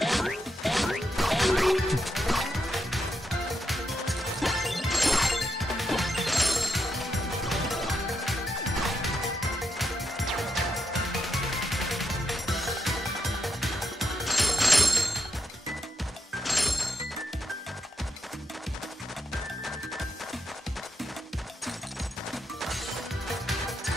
Every